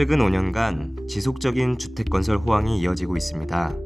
최근 5년간 지속적인 주택 건설 호황이 이어지고 있습니다.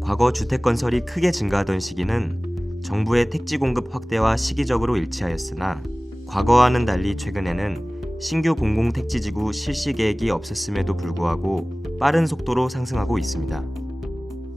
과거 주택 건설이 크게 증가하던 시기는 정부의 택지 공급 확대와 시기적으로 일치하였으나 과거와는 달리 최근에는 신규 공공택지지구 실시 계획이 없었음에도 불구하고 빠른 속도로 상승하고 있습니다.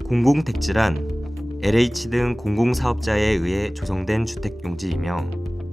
공공택지란 LH 등 공공사업자에 의해 조성된 주택용지이며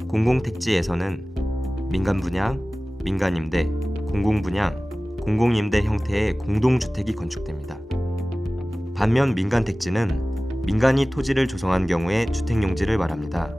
공공택지에서는 민간 분양, 민간 임대, 공공 분양, 공공 임대 형태의 공동주택이 건축됩니다. 반면 민간 택지는 민간이 토지를 조성한 경우의 주택용지를 말합니다.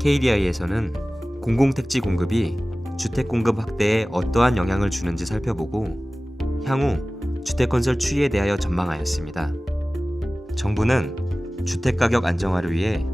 KDI에서는 공공택지 공급이 주택 공급 확대에 어떠한 영향을 주는지 살펴보고 향후 주택 건설 추이에 대하여 전망하였습니다. 정부는 주택 가격 안정화를 위해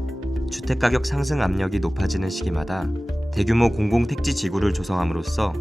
주택 가격 상승 압력이 높아지는 시기마다 대규모 공공 택지 지구를 조성함으로써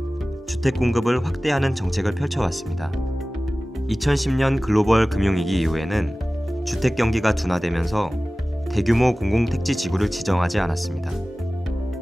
주택 공급을 확대하는 정책을 펼쳐왔습니다. 2010년 글로벌 금융위기 이후에는 주택 경기가 둔화되면서 대규모 공공택지 지구를 지정하지 않았습니다.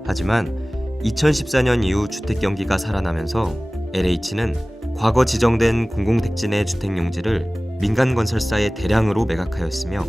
하지만 2014년 이후 주택 경기가 살아나면서 LH는 과거 지정된 공공택지 내 주택 용지를 민간 건설사에 대량으로 매각하였으며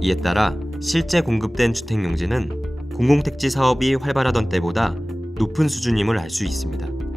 이에 따라 실제 공급된 주택 용지는 공공택지 사업이 활발하던 때보다 높은 수준임을 알 수 있습니다.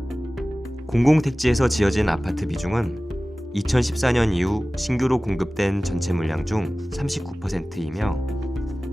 공공택지에서 지어진 아파트 비중은 2014년 이후 신규로 공급된 전체 물량 중 39%이며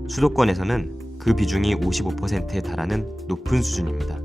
수도권에서는 그 비중이 55%에 달하는 높은 수준입니다.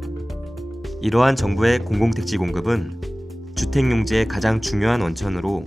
이러한 정부의 공공택지 공급은 주택용지의 가장 중요한 원천으로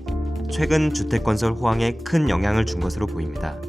최근 주택 건설 호황에 큰 영향을 준 것으로 보입니다.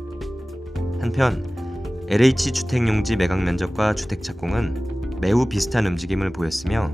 한편 LH 주택용지 매각 면적과 주택 착공은 매우 비슷한 움직임을 보였으며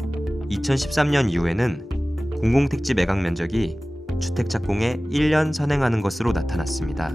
2013년 이후에는 공공택지 매각 면적이 주택 착공에 1년 선행하는 것으로 나타났습니다.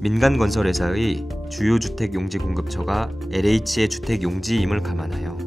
민간 건설회사의 주요 주택 용지 공급처가 LH의 주택 용지임을 감안하여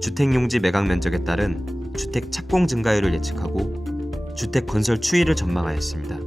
주택 용지 매각 면적에 따른 주택 착공 증가율을 예측하고 주택 건설 추이를 전망하였습니다.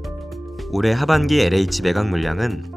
올해 하반기 LH 매각 물량은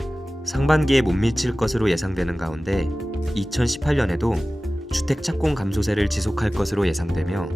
상반기에 못 미칠 것으로 예상되는 가운데 2018년에도 주택 착공 감소세를 지속할 것으로 예상되며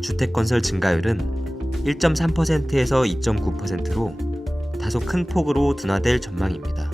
주택 건설 증가율은 1.3%에서 2.9%로 다소 큰 폭으로 둔화될 전망입니다.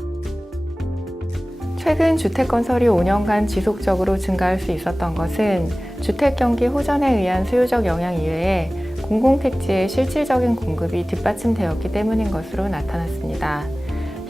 최근 주택 건설이 5년간 지속적으로 증가할 수 있었던 것은 주택 경기 호전에 의한 수요적 영향 이외에 공공택지의 실질적인 공급이 뒷받침되었기 때문인 것으로 나타났습니다.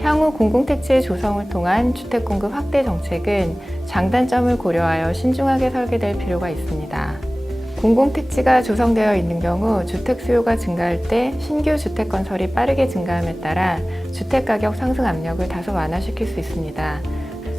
향후 공공택지의 조성을 통한 주택 공급 확대 정책은 장단점을 고려하여 신중하게 설계될 필요가 있습니다. 공공택지가 조성되어 있는 경우 주택 수요가 증가할 때 신규 주택 건설이 빠르게 증가함에 따라 주택 가격 상승 압력을 다소 완화시킬 수 있습니다.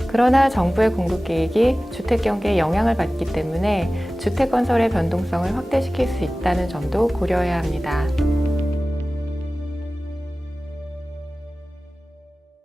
그러나 정부의 공급 계획이 주택 경기에 영향을 받기 때문에 주택 건설의 변동성을 확대시킬 수 있다는 점도 고려해야 합니다.